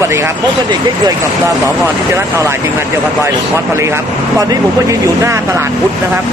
วัสดีครับพบกันอีกที่เคยกับรสองอที่จะรัฐออนไลน์จริงงานเดียวกันซอยผมพอดพลีครับ ตอนนี้ผมก็ยืนอยู่หน้าตลาดพุทธนะครับ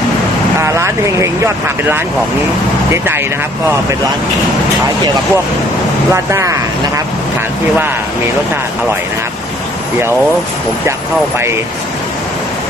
ร้านเฮงเฮงๆยอดผักเป็นร้านของเจ๊ใจนะครับ ก็เป็นร้านขายเกี่ยวกับพวกราดหน้านะครับฐานที่ว่ามีรสชาติอร่อยนะครับ เดี๋ยวผมจะเข้าไป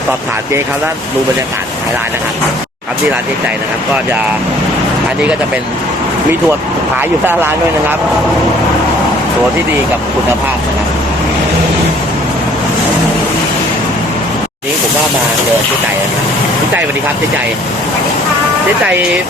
สอบถามเจ๊เขาแล้วดูบรรยากาศภายร้านนะครับ ครับที่ร้านเจ๊ใจนะครับ ก็จะอันนี้ก็จะเป็นมีถั่วขายอยู่หน้าร้านด้วยนะครับ ตัวที่ดีกับคุณภาพนะครับนี่ผมว่ามาเจอเจ๊ใจนะครับเจ๊ใจสวัสดีครับเจ๊ใจสวัสดีค่ะเจ๊ใจ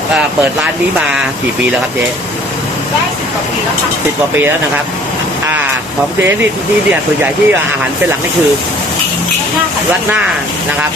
เอ่อเปิดร้านนี้มากี่ปีแล้วครับเจ๊ได้สิบกว่าปีแล้วค่ะสิบกว่าปีแล้วนะครับ อ่า ของเจ๊นี่ที่เนี่ยส่วนใหญ่ที่อาหารเป็นหลักนี่คือหน้าค่ะรัดหน้านะครับ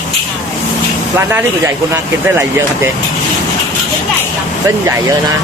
รัดหน้าที่ส่วนใหญ่คุณนะกินเส้นอะไรเยอะครับเจ๊ชิ้นใหญ่จังเส้นใหญ่เยอะนะ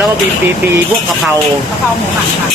แล้วก็มีมีมีพวกกะเพรากะเพราหมูหมักค่ะ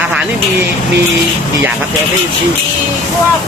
อาหารนี่มีมีกี่อย่างครับเจ๊ที่ที่มีพวก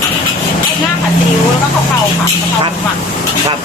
หน้าผัดซีอิ๊วแล้วก็กะเพราค่ะกะเพราหมูหมักครับ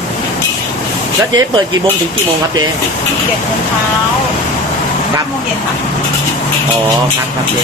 แล้วเจ๊เปิดกี่โมงถึงกี่โมงครับเจ๊เจ็ดโมงเช้าครับโมงเย็นค่ะอ๋อครับครับเจ๊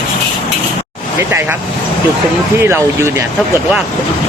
เจ๊ใจครับ จุดตรงที่เรายืนเนี่ย ถ้าเกิดว่า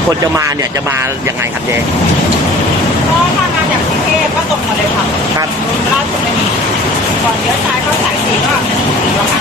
คนจะมาเนี่ยจะมายังไงครับเจ๊ก็ถ้างานจากกรุงเทพก็ตรงมาเลยค่ะครับล่าสุดไม่มี ก่อนเลี้ยวซ้ายก็สายสีก็หนึ่งสีแล้วค่ะ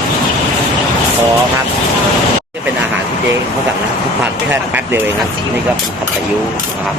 อ๋อครับนี่เป็นอาหารที่เจ๊เขาสั่งนะครับทุกผัดแค่แป๊บเดียวเองครับนี่ก็เป็นผัดซีอิ๊วนะครับ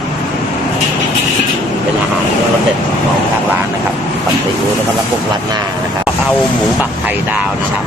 เป็นอาหารรสเด็ดของทางร้านนะครับผัดซีอิ๊วแล้วก็รับพวกราดหน้านะครับ เอาหมูบักไข่ดาวนะครับ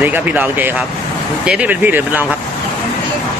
นี่ก็พี่น้องเจครับ เจนี่เป็นพี่หรือเป็นน้องครับ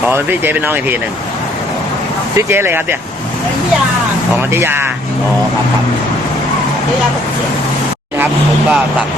อ๋อเป็นพี่เจเป็นน้องอีกทีหนึ่งชื่อเจเลยครับเนี่ยแล้วยาอ๋อเจยาอ๋อครับครับยาหกเจ็ดนะครั บผมก็สั่ง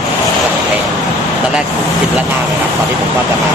เอ่อตอนแรกผมกินละหน้าเลยครับตอนนี้ผมก็จะมา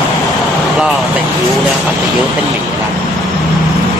ล่อเส้นยิ้วนะครับผัดซีอิ๊วเส้นหมี่นะครับ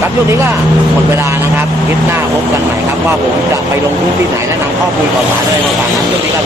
ครับช่วงนี้ก็หมดเวลานะครับคลิปหน้าพบกันใหม่ครับ ว่าผมจะไปลงพื้นที่ไหนแนะนำข้อมูลข่าวสารอะไรต่างๆนั้นช่วงนี้ก็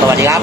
สวัสดีครับ